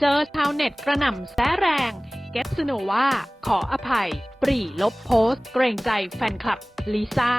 เจอชาวเน็ตกระหน่ำแซะแรง เกตสโนว่าขออภัย ปรีลบโพสต์ เกรงใจแฟนคลับลิซ่า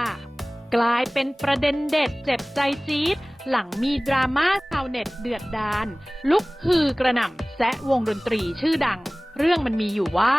กลายเป็นประเด็นเด็ดเจ็บใจจี๊ดหลังมีดราม่าชาวเน็ตเดือดดานลุกฮือกระหน่ำแซะวงดนตรีชื่อดัง เรื่องมันมีอยู่ว่า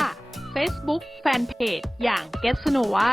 Facebook แฟนเพจอย่าง Get s n o w a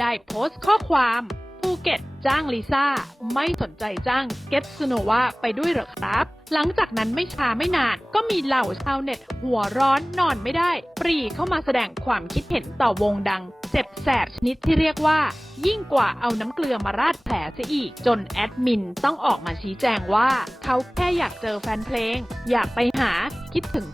ได้โพสต์ข้อความภูเก็ตจ้างลิซ่า ไม่สนใจจ้าง Get s n o w a ไปด้วยหรอครับ หลังจากนั้นไม่ช้าไม่นาน ก็มีเหล่าชาวเน็ต หัวร้อนนอนไม่ได้ ปรีเข้ามาแสดงความคิดเห็นต่อวงดัง เจ็บแสบชนิดที่เรียกว่ายิ่งกว่าเอาน้ำเกลือมาราดแผลเสียอีก จนแอดมินต้องออกมาชี้แจงว่า เขาแค่อยากเจอแฟนเพลง อยากไปหาคิดถึง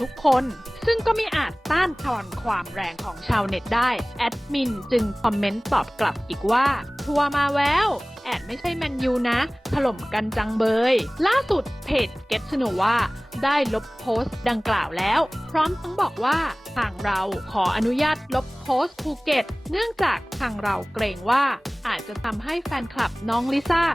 ทุกคน ซึ่งก็ไม่อาจต้านทานความแรงของชาวเน็ตได้ แอดมินจึงคอมเมนต์ตอบกลับอีกว่า ทัวร์มาแววแอดไม่ใช่แมนยูนะ ถล่มกันจังเบย ล่าสุดเพจ Get s n o w ว่าได้ลบโพสต์ดังกล่าวแล้ว พร้อมทั้งบอกว่าทางเราขออนุญาตลบโพสต์ภูเก็ต เนื่องจากทางเราเกรงว่า อาจจะทำให้แฟนคลับน้องลิซ่า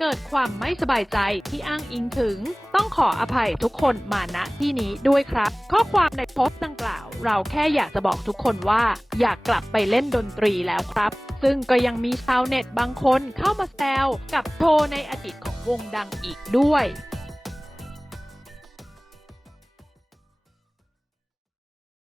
เกิดความไม่สบายใจที่อ้างอิงถึง ต้องขออภัยทุกคนมาณที่นี้ด้วยครับ ข้อความในโพสต์ดังกล่าว เราแค่อยากจะบอกทุกคนว่า อยากกลับไปเล่นดนตรีแล้วครับ ซึ่งก็ยังมีชาวเน็ตบางคนเข้ามาแซวกับโชว์ในอดีตของวงดังอีกด้วย